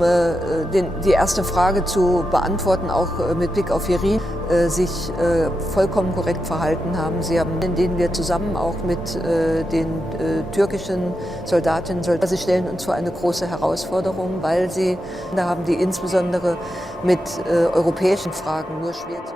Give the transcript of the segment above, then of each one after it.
Äh, die erste Frage zu beantworten, auch äh, mit Blick auf Irin, äh, sich vollkommen korrekt verhalten haben. Sie haben, in denen wir zusammen auch mit den türkischen Soldatinnen und Soldaten, sie stellen uns vor eine große Herausforderung, weil sie da haben, die insbesondere mit europäischen Fragen nur schwer zu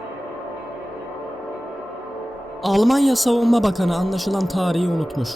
Almanya Savunma Bakanı anlaşılan tarihi unutmuş.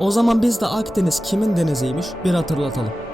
O zaman biz de Akdeniz kimin deniziymiş bir hatırlatalım.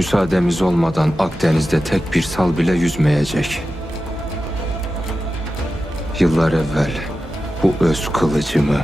Müsaademiz olmadan Akdeniz'de tek bir sal bile yüzmeyecek. Yıllar evvel bu öz kılıcımı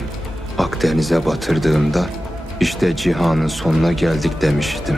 Akdeniz'e batırdığımda işte cihanın sonuna geldik demiştim.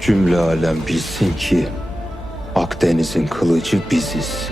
Cümle alem bilsin ki Akdeniz'in kılıcı biziz.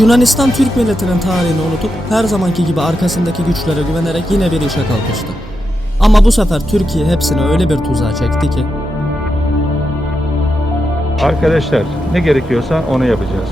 Yunanistan Türk milletinin tarihini unutup her zamanki gibi arkasındaki güçlere güvenerek yine bir işe kalkıştı. Ama bu sefer Türkiye hepsini öyle bir tuzağa çekti ki Arkadaşlar ne gerekiyorsa onu yapacağız.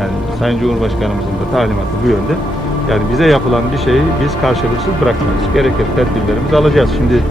Yani Sayın Cumhurbaşkanımızın da talimatı bu yönde. Yani bize yapılan bir şeyi biz karşılıksız bırakmayız. Gerekli tedbirlerimizi alacağız. Şimdi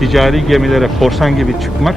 ticari gemilere korsan gibi çıkmak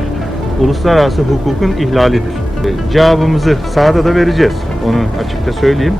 uluslararası hukukun ihlalidir. Cevabımızı sahada da vereceğiz. Onu açıkça söyleyeyim.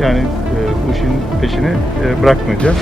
Yani e, bu işin peşini e, bırakmayacağız.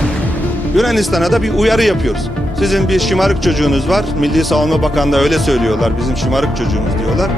Yunanistan'a da bir uyarı yapıyoruz. Sizin bir şımarık çocuğunuz var. Milli Savunma Bakanlığı öyle söylüyorlar. Bizim şımarık çocuğumuz diyorlar.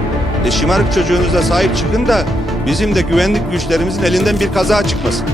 E şımarık çocuğunuza sahip çıkın da bizim de güvenlik güçlerimizin elinden bir kaza çıkmasın.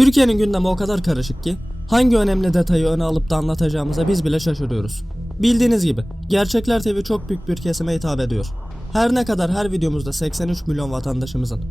Türkiye'nin gündemi o kadar karışık ki hangi önemli detayı öne alıp da anlatacağımıza biz bile şaşırıyoruz. Bildiğiniz gibi Gerçekler TV çok büyük bir kesime hitap ediyor. Her ne kadar her videomuzda 83 milyon vatandaşımızın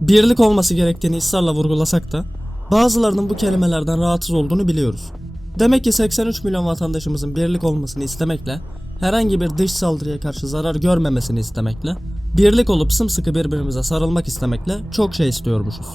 birlik olması gerektiğini ısrarla vurgulasak da bazılarının bu kelimelerden rahatsız olduğunu biliyoruz. Demek ki 83 milyon vatandaşımızın birlik olmasını istemekle, herhangi bir dış saldırıya karşı zarar görmemesini istemekle, birlik olup sımsıkı birbirimize sarılmak istemekle çok şey istiyormuşuz.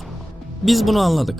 Biz bunu anladık.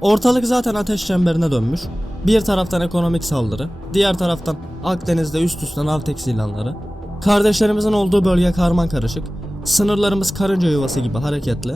Ortalık zaten ateş çemberine dönmüş. Bir taraftan ekonomik saldırı, diğer taraftan Akdeniz'de üst üste Navtex ilanları. Kardeşlerimizin olduğu bölge karman karışık. Sınırlarımız karınca yuvası gibi hareketli.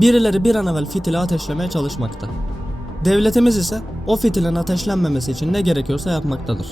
Birileri bir an evvel fitili ateşlemeye çalışmakta. Devletimiz ise o fitilin ateşlenmemesi için ne gerekiyorsa yapmaktadır.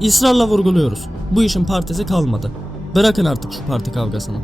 İsrarla vurguluyoruz. Bu işin partisi kalmadı. Bırakın artık şu parti kavgasını.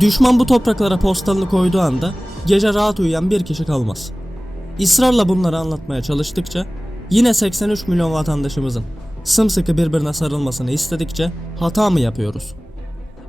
Düşman bu topraklara postalını koyduğu anda gece rahat uyuyan bir kişi kalmaz. İsrarla bunları anlatmaya çalıştıkça yine 83 milyon vatandaşımızın sımsıkı birbirine sarılmasını istedikçe hata mı yapıyoruz?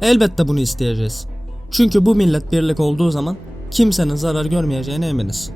Elbette bunu isteyeceğiz. Çünkü bu millet birlik olduğu zaman kimsenin zarar görmeyeceğine eminiz.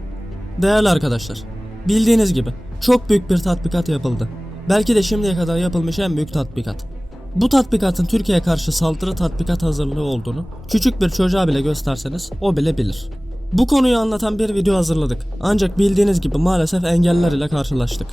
Değerli arkadaşlar, bildiğiniz gibi çok büyük bir tatbikat yapıldı. Belki de şimdiye kadar yapılmış en büyük tatbikat. Bu tatbikatın Türkiye'ye karşı saldırı tatbikat hazırlığı olduğunu küçük bir çocuğa bile gösterseniz o bile bilir. Bu konuyu anlatan bir video hazırladık. Ancak bildiğiniz gibi maalesef engeller ile karşılaştık.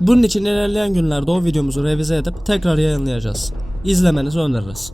Bunun için ilerleyen günlerde o videomuzu revize edip tekrar yayınlayacağız. İzlemenizi öneririz.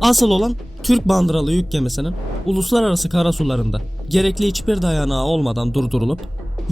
Asıl olan Türk bandıralı yük gemisinin uluslararası karasularında gerekli hiçbir dayanağı olmadan durdurulup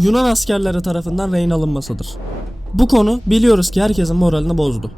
Yunan askerleri tarafından rehin alınmasıdır. Bu konu biliyoruz ki herkesin moralini bozdu.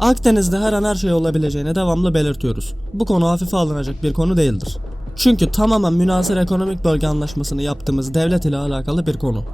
Akdeniz'de her an her şey olabileceğini devamlı belirtiyoruz. Bu konu hafife alınacak bir konu değildir. Çünkü tamamen münasır ekonomik bölge anlaşmasını yaptığımız devlet ile alakalı bir konu.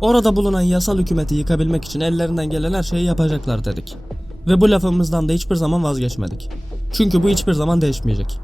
Orada bulunan yasal hükümeti yıkabilmek için ellerinden gelen her şeyi yapacaklar dedik. Ve bu lafımızdan da hiçbir zaman vazgeçmedik. Çünkü bu hiçbir zaman değişmeyecek.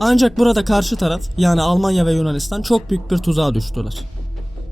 Ancak burada karşı taraf yani Almanya ve Yunanistan çok büyük bir tuzağa düştüler.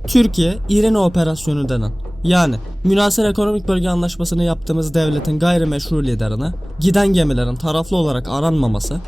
Türkiye İrina Operasyonu denen yani Münasır Ekonomik Bölge Anlaşması'nı yaptığımız devletin gayrimeşru liderine giden gemilerin taraflı olarak aranmaması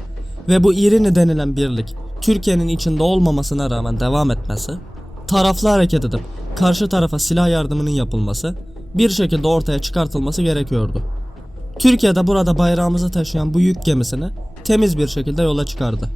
ve bu İrini denilen birlik Türkiye'nin içinde olmamasına rağmen devam etmesi, taraflı hareket edip karşı tarafa silah yardımının yapılması bir şekilde ortaya çıkartılması gerekiyordu. Türkiye de burada bayrağımızı taşıyan bu yük gemisini temiz bir şekilde yola çıkardı.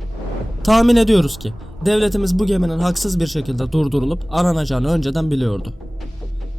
Tahmin ediyoruz ki devletimiz bu geminin haksız bir şekilde durdurulup aranacağını önceden biliyordu.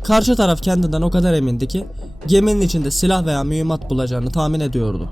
Karşı taraf kendinden o kadar emindi ki geminin içinde silah veya mühimmat bulacağını tahmin ediyordu.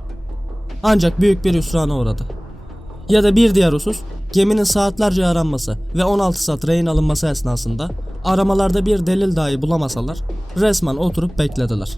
Ancak büyük bir hüsrana uğradı. Ya da bir diğer husus geminin saatlerce aranması ve 16 saat rehin alınması esnasında aramalarda bir delil dahi bulamasalar resmen oturup beklediler.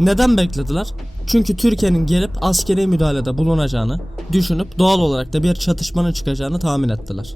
Neden beklediler? Çünkü Türkiye'nin gelip askeri müdahalede bulunacağını düşünüp doğal olarak da bir çatışmanın çıkacağını tahmin ettiler.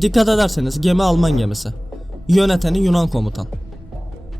Dikkat ederseniz gemi Alman gemisi. Yöneteni Yunan komutan.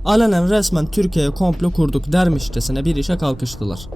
Alenen resmen Türkiye'ye komplo kurduk dermişçesine bir işe kalkıştılar.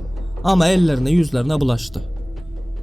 Ama ellerine yüzlerine bulaştı.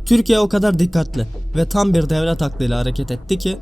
Türkiye o kadar dikkatli ve tam bir devlet aklıyla hareket etti ki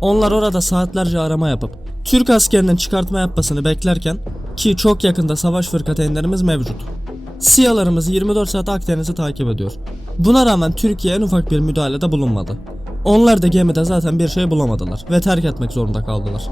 onlar orada saatlerce arama yapıp Türk askerinin çıkartma yapmasını beklerken ki çok yakında savaş fırkateynlerimiz mevcut. SİHA'larımız 24 saat Akdeniz'i takip ediyor. Buna rağmen Türkiye en ufak bir müdahalede bulunmadı. Onlar da gemide zaten bir şey bulamadılar ve terk etmek zorunda kaldılar.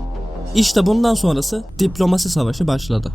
İşte bundan sonrası diplomasi savaşı başladı.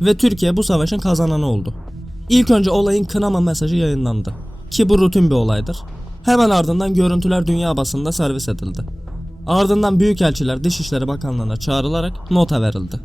Ve Türkiye bu savaşın kazananı oldu. İlk önce olayın kınama mesajı yayınlandı. Ki bu rutin bir olaydır. Hemen ardından görüntüler dünya basında servis edildi. Ardından büyükelçiler Dışişleri Bakanlığı'na çağrılarak nota verildi.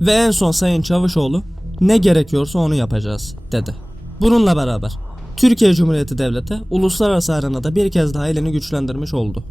Ve en son Sayın Çavuşoğlu ne gerekiyorsa onu yapacağız dedi. Bununla beraber Türkiye Cumhuriyeti Devleti uluslararası arenada bir kez daha elini güçlendirmiş oldu.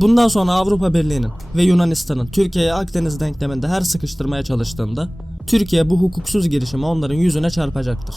Bundan sonra Avrupa Birliği'nin ve Yunanistan'ın Türkiye'ye Akdeniz denkleminde her sıkıştırmaya çalıştığında Türkiye bu hukuksuz girişimi onların yüzüne çarpacaktır.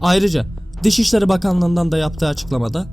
Ayrıca Dışişleri Bakanlığı'ndan da yaptığı açıklamada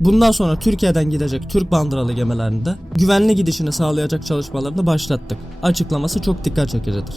bundan sonra Türkiye'den gidecek Türk bandıralı gemilerinde güvenli gidişini sağlayacak çalışmalarını başlattık. Açıklaması çok dikkat çekicidir.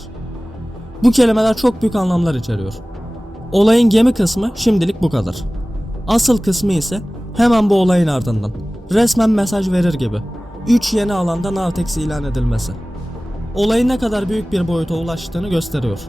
Bu kelimeler çok büyük anlamlar içeriyor. Olayın gemi kısmı şimdilik bu kadar. Asıl kısmı ise hemen bu olayın ardından. Resmen mesaj verir gibi. 3 yeni alanda Navtex ilan edilmesi. Olayın ne kadar büyük bir boyuta ulaştığını gösteriyor.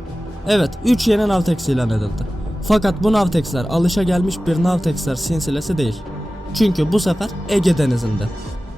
Evet 3 yeni Navtex ilan edildi. Fakat bu Navtex'ler alışa gelmiş bir Navtex'ler sinsilesi değil. Çünkü bu sefer Ege Denizi'nde.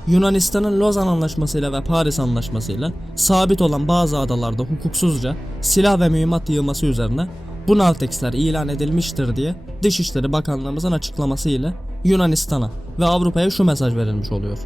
Yunanistan'ın Lozan Anlaşması'yla ve Paris Anlaşması'yla sabit olan bazı adalarda hukuksuzca silah ve mühimmat yığması üzerine bu Navtex'ler ilan edilmiştir diye Dışişleri Bakanlığımızın açıklaması ile Yunanistan'a ve Avrupa'ya şu mesaj verilmiş oluyor.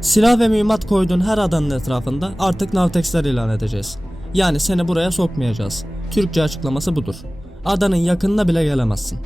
Silah ve mühimmat koyduğun her adanın etrafında artık Navtex'ler ilan edeceğiz. Yani seni buraya sokmayacağız. Türkçe açıklaması budur. Adanın yakınına bile gelemezsin.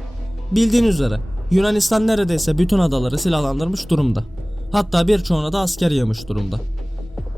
Bildiğin üzere Yunanistan neredeyse bütün adaları silahlandırmış durumda. Hatta birçoğuna da asker yığmış durumda.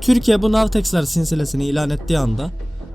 Türkiye bu Navtex'ler sinsilesini ilan ettiği anda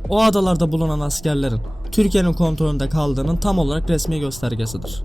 o adalarda bulunan askerlerin Türkiye'nin kontrolünde kaldığının tam olarak resmi göstergesidir.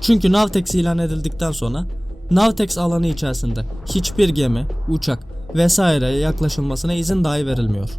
Çünkü Navtex ilan edildikten sonra Navtex alanı içerisinde hiçbir gemi, uçak vesaireye yaklaşılmasına izin dahi verilmiyor.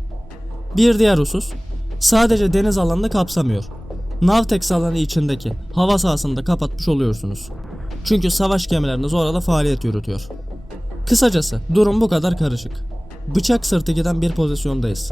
Bir diğer husus sadece deniz alanını kapsamıyor. Navtex alanı içindeki hava sahasını da kapatmış oluyorsunuz. Çünkü savaş gemileriniz orada faaliyet yürütüyor. Kısacası durum bu kadar karışık. Bıçak sırtı giden bir pozisyondayız.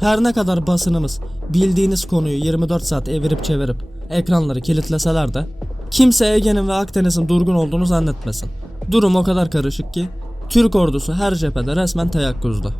Her ne kadar basınımız bildiğiniz konuyu 24 saat evirip çevirip ekranları kilitleseler de kimse Ege'nin ve Akdeniz'in durgun olduğunu zannetmesin. Durum o kadar karışık ki Türk ordusu her cephede resmen teyakkuzda.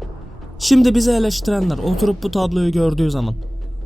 Şimdi bizi eleştirenler oturup bu tabloyu gördüğü zaman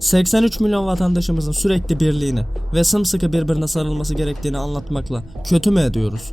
83 milyon vatandaşımızın sürekli birliğini ve sımsıkı birbirine sarılması gerektiğini anlatmakla kötü mü ediyoruz?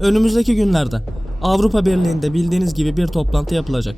Önümüzdeki günlerde Avrupa Birliği'nde bildiğiniz gibi bir toplantı yapılacak.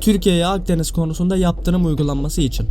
Türkiye'ye Akdeniz konusunda yaptırım uygulanması için.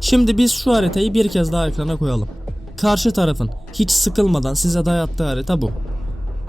Şimdi biz şu haritayı bir kez daha ekrana koyalım. Karşı tarafın hiç sıkılmadan size dayattığı harita bu.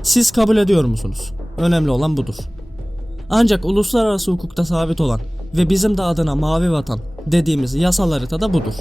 Siz kabul ediyor musunuz? Önemli olan budur. Ancak uluslararası hukukta sabit olan ve bizim de adına mavi vatan dediğimiz yasal harita da budur.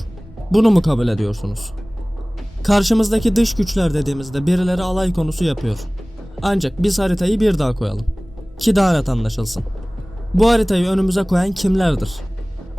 Bunu mu kabul ediyorsunuz? Karşımızdaki dış güçler dediğimizde birileri alay konusu yapıyor. Ancak biz haritayı bir daha koyalım. Ki daha net anlaşılsın. Bu haritayı önümüze koyan kimlerdir?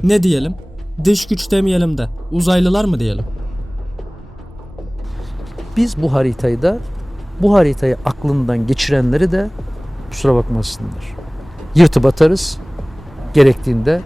Ne diyelim? Dış güç demeyelim de uzaylılar mı diyelim? Biz bu haritayı da bu haritayı aklından geçirenleri de kusura bakmasınlar. Yırtıp atarız. Gerektiğinde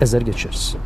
ezer geçeriz.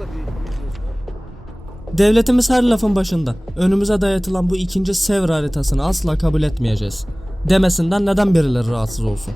Devletimiz her lafın başında önümüze dayatılan bu ikinci Sevr haritasını asla kabul etmeyeceğiz. Demesinden neden birileri rahatsız olsun?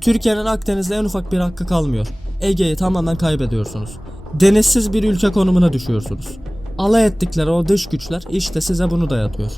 Türkiye'nin Akdeniz'de en ufak bir hakkı kalmıyor. Ege'yi tamamen kaybediyorsunuz. Denizsiz bir ülke konumuna düşüyorsunuz. Alay ettikleri o dış güçler işte size bunu dayatıyor.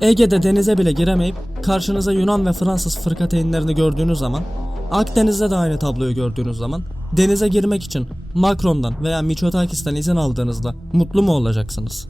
Ege'de denize bile giremeyip karşınıza Yunan ve Fransız fırkateynlerini gördüğünüz zaman, Akdeniz'de de aynı tabloyu gördüğünüz zaman denize girmek için Macron'dan veya Miçotakis'ten izin aldığınızda mutlu mu olacaksınız?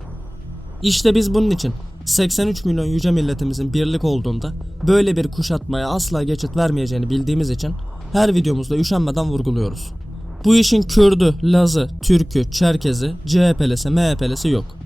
İşte biz bunun için 83 milyon yüce milletimizin birlik olduğunda böyle bir kuşatmaya asla geçit vermeyeceğini bildiğimiz için her videomuzda üşenmeden vurguluyoruz. Bu işin Kürdü, Lazı, Türkü, Çerkezi, CHP'lisi, MHP'lisi yok.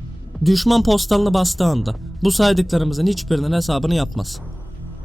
Düşman postalını bastığı anda bu saydıklarımızın hiçbirinin hesabını yapmaz.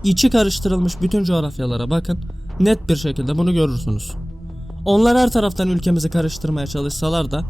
İçi karıştırılmış bütün coğrafyalara bakın, net bir şekilde bunu görürsünüz. Onlar her taraftan ülkemizi karıştırmaya çalışsalar da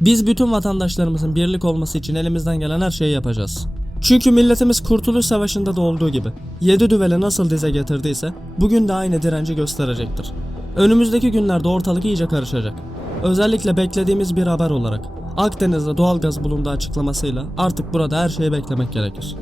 biz bütün vatandaşlarımızın birlik olması için elimizden gelen her şeyi yapacağız. Çünkü milletimiz Kurtuluş Savaşı'nda da olduğu gibi 7 düveli nasıl dize getirdiyse bugün de aynı direnci gösterecektir. Önümüzdeki günlerde ortalık iyice karışacak. Özellikle beklediğimiz bir haber olarak Akdeniz'de doğalgaz bulunduğu açıklamasıyla artık burada her şeyi beklemek gerekir.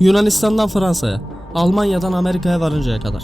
Yunanistan'dan Fransa'ya, Almanya'dan Amerika'ya varıncaya kadar.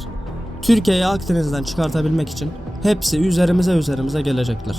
Türkiye'yi Akdeniz'den çıkartabilmek için hepsi üzerimize üzerimize gelecekler.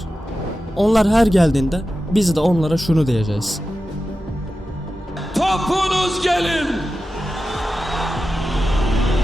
Onlar her geldiğinde biz de onlara şunu diyeceğiz. Topunuz gelin.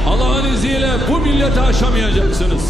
Allah'ın izniyle bu milleti aşamayacaksınız.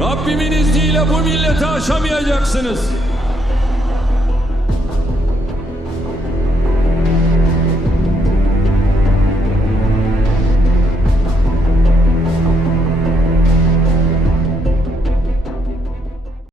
Rabbimin izniyle bu milleti aşamayacaksınız.